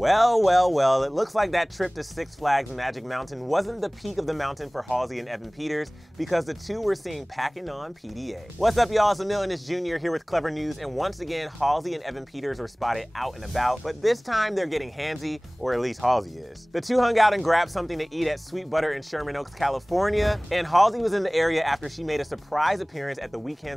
Well, well, well, it looks like that trip to Six Flags Magic Mountain wasn't the peak of the mountain for Halsey and Evan Peters because the two were seen packing on PDA. What's up, y'all? It's Emile Ennis Jr. here with Clevver News, and once again, Halsey and Evan Peters were spotted out and about, but this time they're getting handsy, or at least Halsey is. The two hung out and grabbed something to eat at Sweet Butter in Sherman Oaks, California, and Halsey was in the area after she made a surprise appearance at the We Can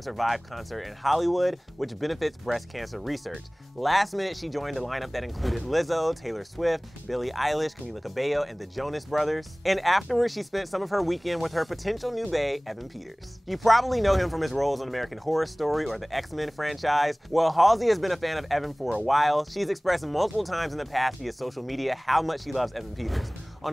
Survive concert in Hollywood, which benefits breast cancer research. Last minute, she joined a lineup that included Lizzo, Taylor Swift, Billie Eilish, Camila Cabello, and the Jonas Brothers. And afterwards, she spent some of her weekend with her potential new bae, Evan Peters. You probably know him from his roles on American Horror Story or the X-Men franchise. Well, Halsey has been a fan of Evan for a while. She's expressed multiple times in the past via social media how much she loves Evan Peters. On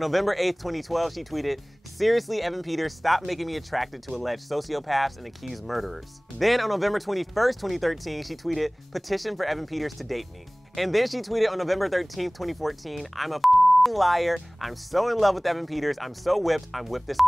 November 8, 2012, she tweeted, Seriously, Evan Peters, stop making me attracted to alleged sociopaths and accused murderers. Then on November 21st, 2013, she tweeted, Petition for Evan Peters to date me. And then she tweeted on November 13, 2014, I'm a liar. I'm so in love with Evan Peters. I'm so whipped. I'm whipped this.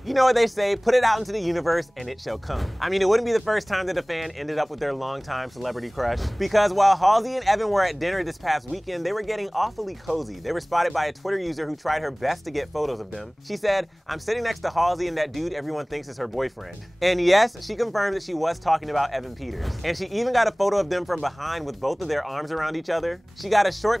You know what they say, put it out into the universe and it shall come. I mean, it wouldn't be the first time that a fan ended up with their longtime celebrity crush. Because while Halsey and Evan were at dinner this past weekend, they were getting awfully cozy. They were spotted by a Twitter user who tried her best to get photos of them. She said, I'm sitting next to Halsey and that dude everyone thinks is her boyfriend. And yes, she confirmed that she was talking about Evan Peters. And she even got a photo of them from behind with both of their arms around each other. She got a short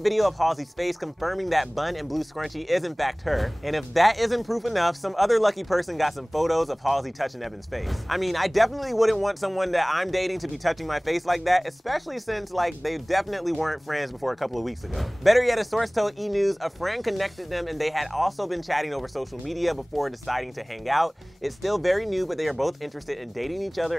video of Halsey's face confirming that bun and blue scrunchie is in fact her. And if that isn't proof enough, some other lucky person got some photos of Halsey touching Evan's face. I mean, I definitely wouldn't want someone that I'm dating to be touching my face like that, especially since like they definitely weren't friends before a couple of weeks ago. Better yet, a source told E! News a friend connected them and they had also been chatting over social media before deciding to hang out. It's still very new, but they are both interested in dating each other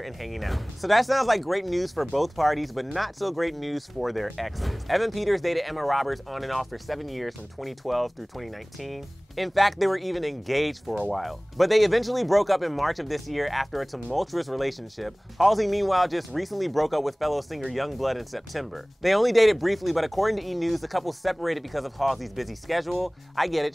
and hanging out. So that sounds like great news for both parties, but not so great news for their exes. Evan Peters dated Emma Roberts on and off for seven years from 2012 through 2019. In fact, they were even engaged for a while. But they eventually broke up in March of this year after a tumultuous relationship. Halsey, meanwhile, just recently broke up with fellow singer Yungblud in September. They only dated briefly, but according to E! News, the couple separated because of Halsey's busy schedule. I get it,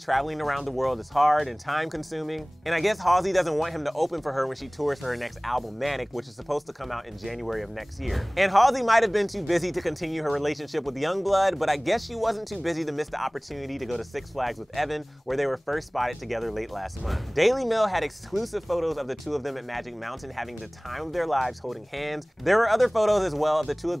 traveling around the world is hard and time consuming. And I guess Halsey doesn't want him to open for her when she tours for her next album, Manic, which is supposed to come out in January of next year. And Halsey might have been too busy to continue her relationship with Yungblud, but I guess she wasn't too busy to miss the opportunity to go to Six Flags with Evan, where they were first spotted together late last month. Daily Mail had exclusive photos of the two of them at Magic Mountain having the time of their lives holding hands. There were other photos as well of the two of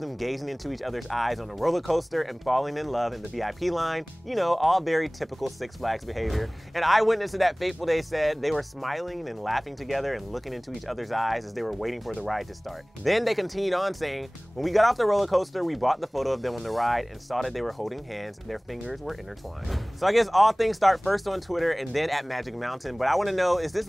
them gazing into each other's eyes on a roller coaster and falling in love in the VIP line. You know, all very typical Six Flags behavior. An eyewitness to that fateful day said they were smiling and laughing together and looking into each other's eyes as they were waiting for the ride to start. Then they continued on saying, when we got off the roller coaster, we bought the photo of them on the ride and saw that they were holding hands. Their fingers were intertwined. So I guess all things start first on Twitter and then at Magic Mountain. But I want to know, is this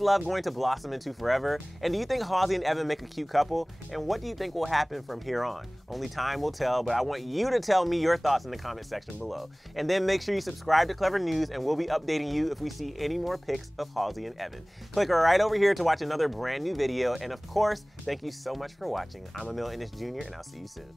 love going to blossom into forever? And do you think Halsey and Evan make a cute couple? And what do you think will happen from here on? Only time will tell, but I want you to tell me your thoughts in the comment section below. And then make sure you subscribe to Clevver News and we'll be updating you if we see any more pics of Halsey and Evan. Click right over here to watch another brand new video. And of course, thank you so much for watching. I'm Emile Ennis Jr. and I'll see you soon.